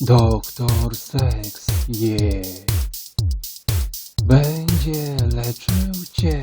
Doktor Seks je. Będzie leczył cię.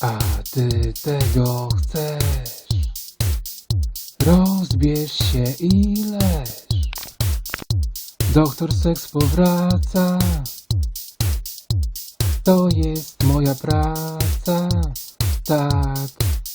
A ty tego chcesz. Rozbierz się i leż. Doktor Seks powraca. To jest moja praca. Tak,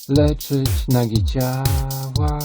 leczyć nagie ciała.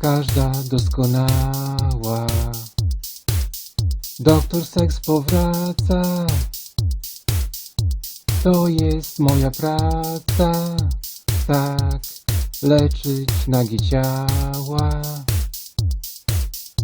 Każda doskonała. Doktor Seks powraca. To jest moja praca. Tak, leczyć nagie ciała.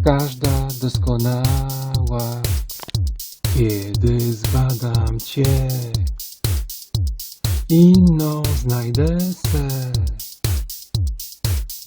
Każda doskonała. Kiedy zbadam cię, inną znajdę se.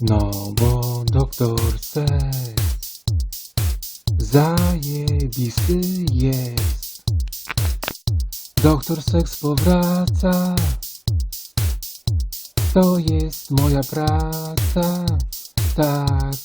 No bo doktor seks zajebisty jest. Doktor seks powraca. To jest moja praca. Tak,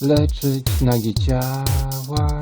leczyć nagie ciała.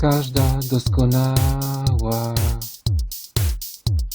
Każda doskonała.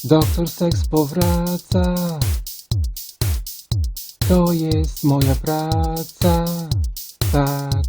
Doktor seks powraca. To jest moja praca. Tak,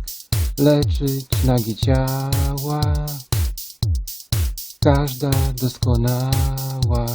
leczyć nagie ciała. Każda doskonała.